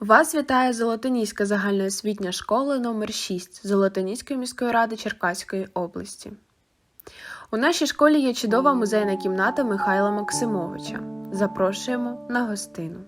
Вас вітає Золотоніська загальноосвітня школа номер 6 Золотоніської міської ради Черкаської області. У нашій школі є чудова музейна кімната Михайла Максимовича. Запрошуємо на гостину.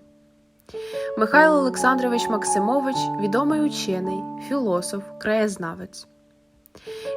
Михайло Олександрович Максимович відомий учений, філософ, краєзнавець.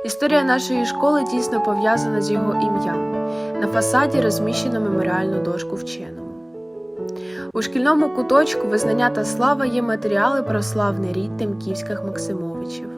Історія нашої школи тісно пов'язана з його ім'ям. На фасаді розміщено меморіальну дошку вченому. У шкільному куточку визнання та слава є матеріали про славний рід Тимківських Максимовичів.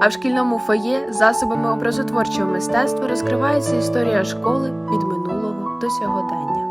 А в шкільному фоє засобами образотворчого мистецтва розкривається історія школи від минулого до сьогодення.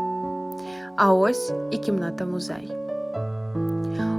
А ось і кімната музей.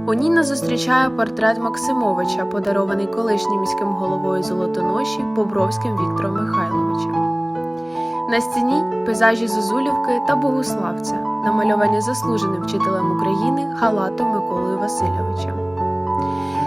У ній нас зустрічає портрет Максимовича, подарований колишнім міським головою Золотоноші Бобровським Віктором Михайловичем. На стіні пейзажі Зозулівки та Богуславця, намальовані заслуженим вчителем України Галатом Миколою Васильовичем.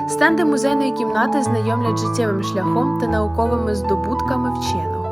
Стенди музейної кімнати знайомлять життєвим шляхом та науковими здобутками вченого.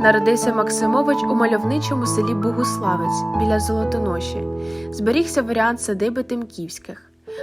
Народився Максимович у мальовничому селі Богуславець біля Золотоноші. Зберігся варіант садиби Тимківських.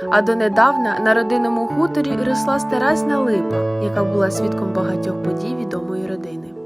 А донедавна на родинному хуторі росла старезна липа, яка була свідком багатьох подій відомої родини.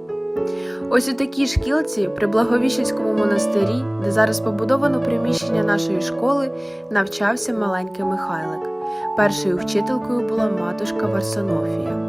Ось у такій шкілці при Благовіщенському монастирі, де зараз побудовано приміщення нашої школи, навчався маленький Михайлик. Першою вчителькою була матушка Варсонофія.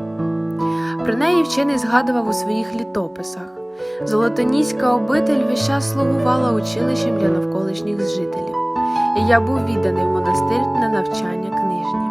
Про неї вчений згадував у своїх літописах. Золотоніська обитель весь час слугувала училищем для навколишніх жителів, і я був відданий в монастир на навчання книжні.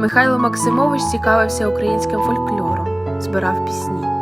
Михайло Максимович цікавився українським фольклором, збирав пісні.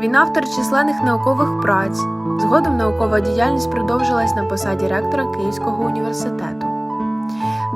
Він автор численних наукових праць. Згодом наукова діяльність продовжилась на посаді ректора Київського університету.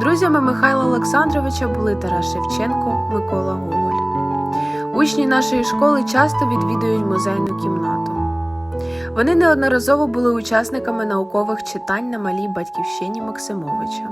Друзями Михайла Олександровича були Тарас Шевченко, Микола Гоголь. Учні нашої школи часто відвідують музейну кімнату. Вони неодноразово були учасниками наукових читань на малій батьківщині Максимовича.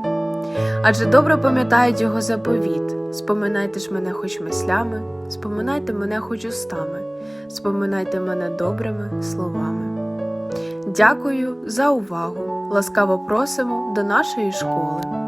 Адже добре пам'ятають його заповіт: споминайте ж мене хоч мислями, споминайте мене хоч устами, споминайте мене добрими словами. Дякую за увагу! Ласкаво просимо до нашої школи.